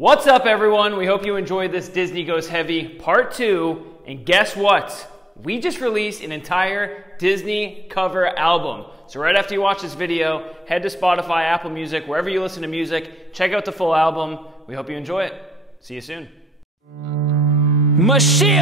What's up, everyone? We hope you enjoyed this Disney Goes Heavy Part 2. And guess what? We just released an entire Disney cover album. So, right after you watch this video, head to Spotify, Apple Music, wherever you listen to music, check out the full album. We hope you enjoy it. See you soon.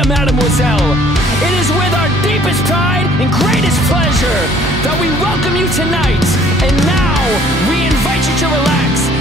Mademoiselle, it is with our deepest pride and greatest pleasure that we welcome you tonight. And now,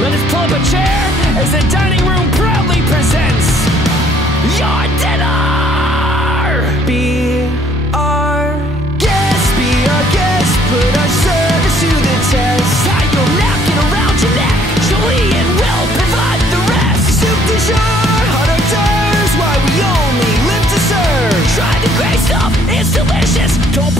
Let us pull up a chair as the dining room proudly presents your dinner! Be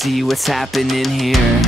see what's happening here.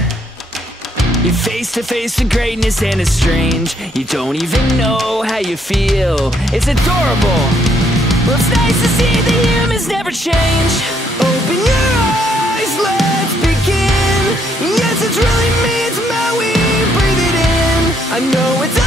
You're face to face with greatness and it's strange. You don't even know how you feel. It's adorable. Well, it's nice to see the humans never change. Open your eyes, let's begin. Yes, it's really me, it's Maui. Breathe it in. I know it's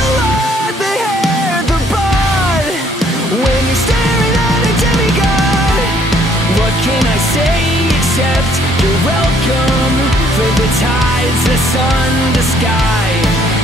welcome for the tides, the sun, the sky.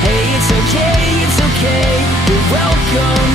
Hey, it's okay, it's okay, you're welcome.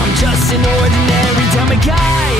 I'm just an ordinary dummy guy.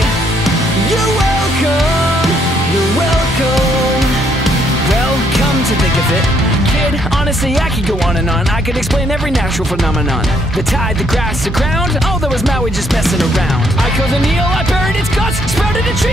You're welcome, you're welcome. Well, come to think of it, kid, honestly, I could go on and on. I could explain every natural phenomenon. The tide, the grass, the ground. Oh, there was Maui just messing around. I killed an eel, I buried its guts, sprouted a tree,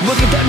Look at that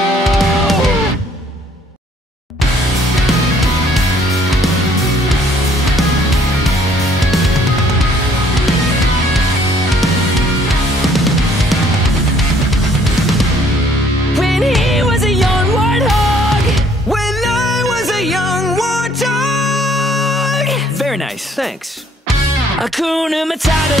nice. Thanks. Hakuna Matata.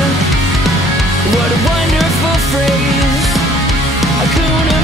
What a wonderful phrase. Hakuna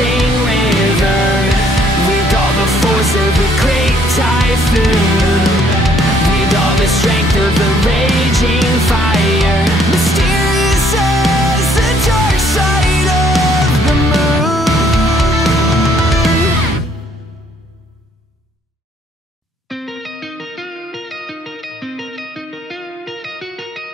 coursing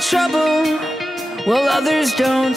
trouble, while others don't.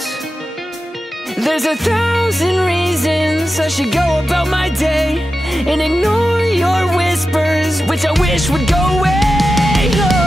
There's a thousand reasons I should go about my day and ignore your whispers, which I wish would go away. Oh.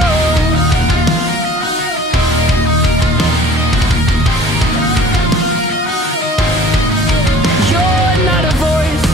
You're not a voice,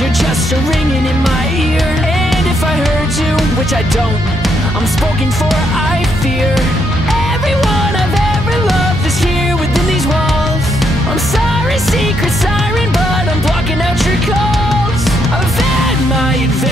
you're just a ringing in my ear. And if I heard you, which I don't, I'm spoken for, I fear.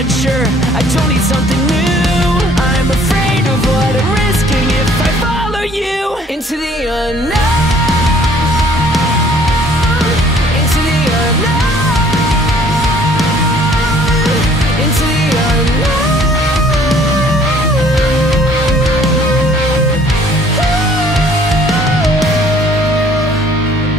Adventure, I don't need something new. I'm afraid of what I'm risking if I follow you into the unknown.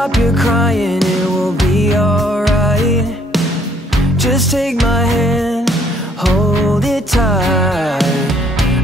Stop your crying, it will be alright. Just take my hand, hold it tight.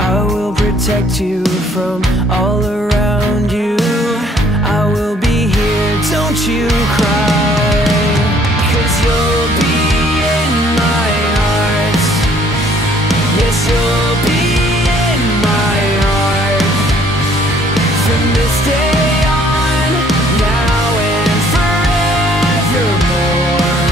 I will protect you from all around you. I will be here, don't you cry.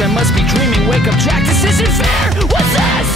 I must be dreaming. Wake up, Jack. This isn't fair. What's this?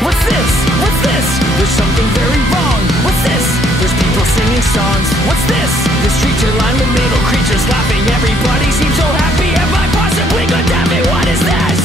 What's this? What's this? There's something very wrong. What's this? There's people singing songs. What's this? The streets are lined with little creatures laughing. Everybody seems so happy. Am I possibly good at me? What is this?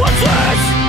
What's this?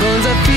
burns a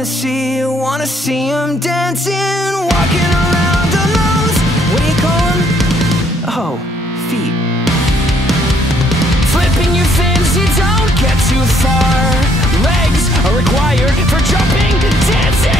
wanna see, wanna see him dancing, walking around on those, what do you call him? Oh, feet. Flipping your fins, you don't get too far. Legs are required for jumping, dancing.